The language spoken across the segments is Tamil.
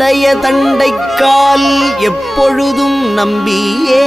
நின்னுடைய தண்டைக்கால் எப்பொழுதும் நம்பியே.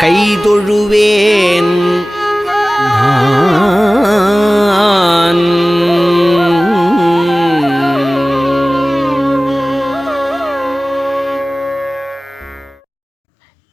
கை தொழுவேன்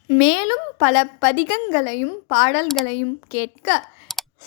மேலும் பல பதிகங்களையும் பாடல்களையும் கேட்க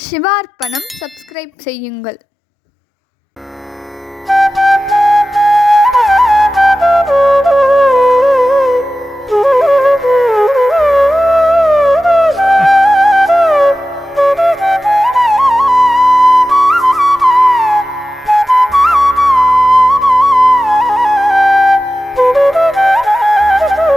சிவார்ப்பணம் சப்ஸ்கிரைப் செய்யுங்கள்.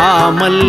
நினையாமல்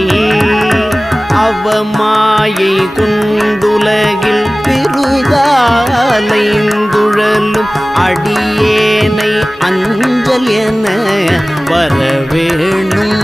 அவமாயை குண்டுலகில் பெருதாலைந்துழலும் அடியேனை அஞ்சல் என வரவேணும்.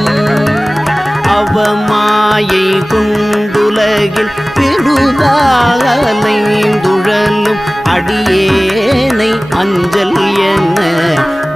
அவமாயை குண்டுலகில் பெருதாலைந்துழலும் அடியேனை அஞ்சல் என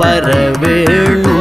வரவேணும்.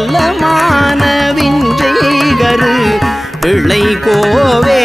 நலமான விஞ்சைகரு இளை கோவே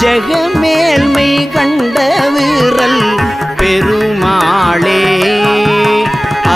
ஜெகமேல்மை கண்ட வீரல் பெருமாளே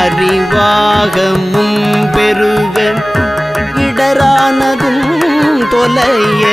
அறிவாகமும் பெருக இடரானதும் தொலைய.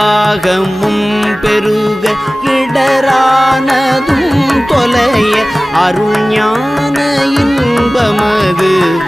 அறிவாகமும் பெருக இடரானதும் தொலைய. அருள் இன்பமது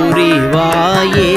புரிவாயே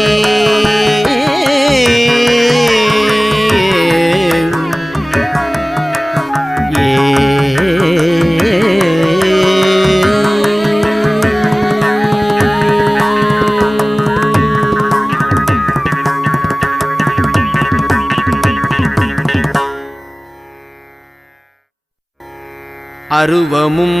அருவமும்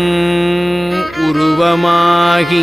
உருவமாகி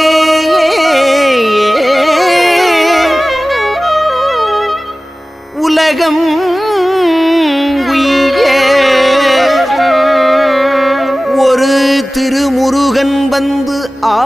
உலகம் உய்ய. ஒரு திருமுருகன் வந்து ஆ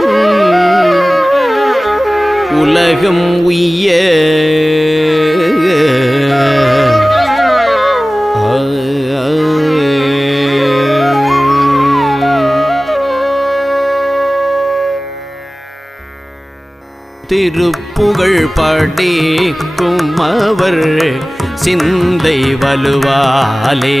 படிக்கும் அவர் சிந்தை வலுவாலே.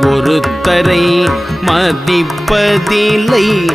ஒருத்தரை மதிப்பதில்லை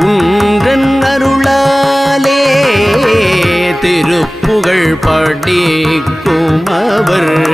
உன்றன் அருளாலே. திருப்புகழ் படிக்கும் அவர்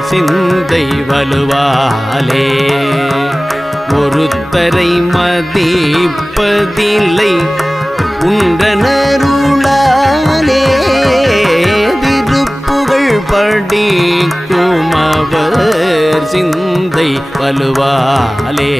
சிந்தை வலுவாலே. ஒருத்தரை மதிப்பதில்லை உண்டனருளாலே திருப்புகழ் படிக்கும் அவர் சிந்தை வலுவாலே.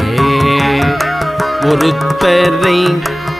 ஒருத்தரை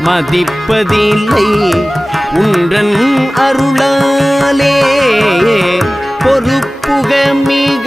மதிப்பதில்லை உன்றன் அருளாலே. பொறுப்புக மிக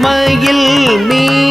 மயில் மீதே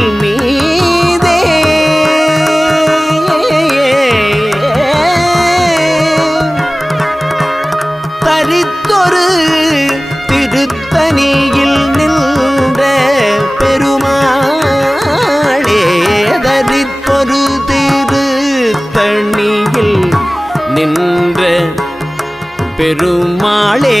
பெருமாளே.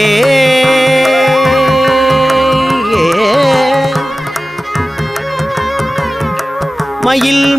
மயில்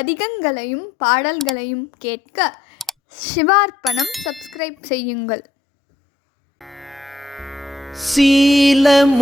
பதிகங்களையும் பாடல்களையும் கேட்க சிவார்ப்பணம் சப்ஸ்கிரைப் செய்யுங்கள். சீலமுளதாயர்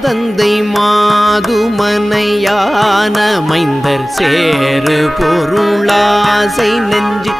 தந்தை மாதுமனையான மைந்தர் சேரு பொருளாசை நெஞ்சு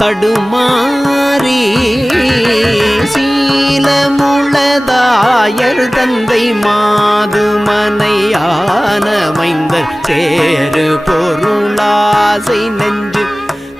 தடுமாறி சீலமுளதாயர் தந்தை மாதுமனையானமைந்தர் சேரு பொருளாசை நெஞ்சு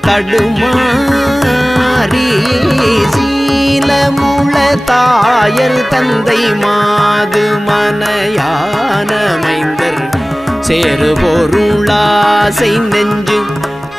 தடுமாறி சீலமுளதாயர் தந்தை மாதுமனையானமைந்தர் சேரு பொருளாசை நெஞ்சு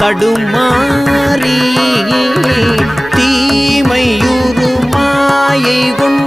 தடுமாறி தீமையுறு மாயை கொண்டு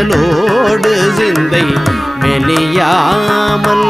செயலோடு சிந்தை மெலியாமல்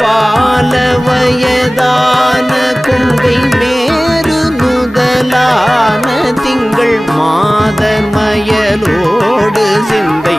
வால வயதான கொங்கை மேரு முதலான திங்கள் மாத மயலோடு சிந்தை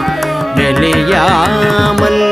மெலியாமல்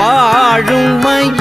வாழும் மயில்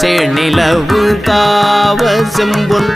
செணிலவு தாவசம்பொன்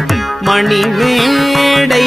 மணிமேடை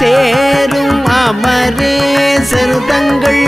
சேரும் அமரேசர் தங்கள்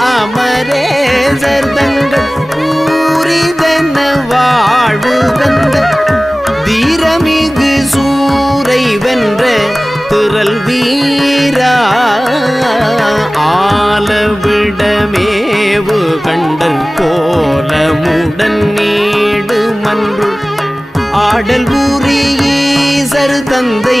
ஆடல் ஊரியீசர் தந்தை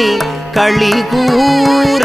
களி கூற.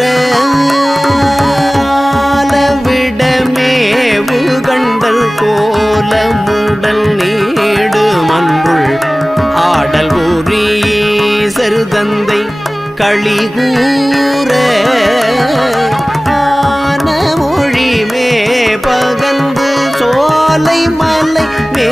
ஆலவிடமேவு கண்டல் கோலமுடல் நீடு மன்றுள் ஆடல் ஊரியீசர் தந்தை களி கூற. ஆன மொழி மே பகந்து சோலை மலை மே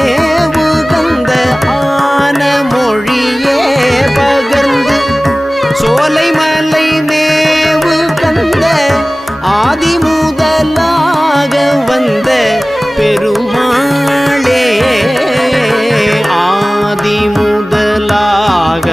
முதலாக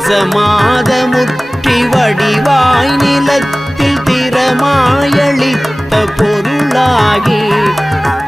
ரசமாதமுற்றி வடிவாய் நிலத்தில் திறமாயளித்த பொருளாகி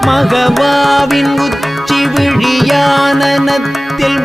மகவாவின் உச்சி விழியானனத்தில்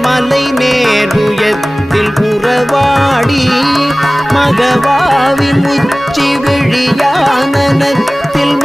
மலை நேருயத்தில் உறவாடி மகவாவின் உச்சி விழியானனத்தில்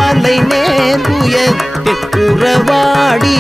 மலை நேருயத்தில் உறவாடி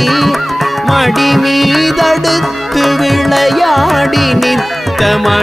மடி மீதடு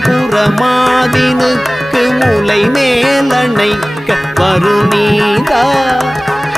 குரமாதினுக்கு முலை மேலணைக்க வருநீதா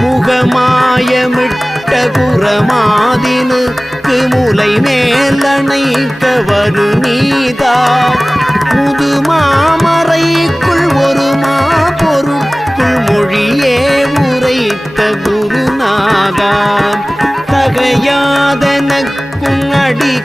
முகமாயமிட்ட குரமாதினுக்கு முலை மேலணைக்க வருநீதா. புது மாமறைக்குள் ஒரு மா பொருட்குள் மொழியே உரைத்த குருநாதா.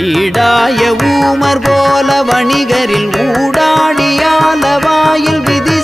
ஈடாய ஊமர் போல வணிகரில் ஊடாடியால வாயில் விதி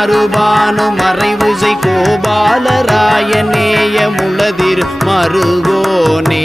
ஈடேறுமாறு மறைவுசை கோபாலராயநேய முளதிர் மருகோனே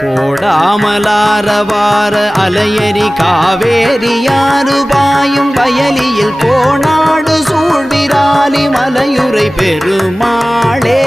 கோடாமலாரவார அலையரி காவேரியாறு பாயும் வயலியில் கோணாடு சூழ்விராலி மலையுரை பெருமாளே.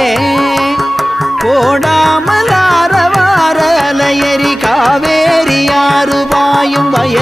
கோடா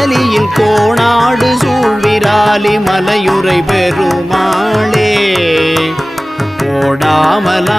பாயும் கோணாடு சூழ்விராலி மலையுரை பெருமாளே. கோடாமல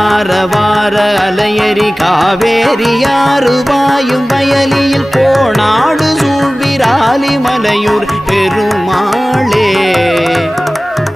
அலையரி காவேரி யாரு வாயும் வயலியில் கோணாடு சூழ்விராலி மலையூர் பெருமாளே.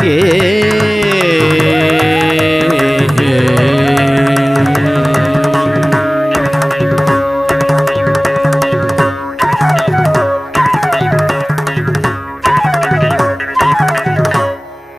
ஏ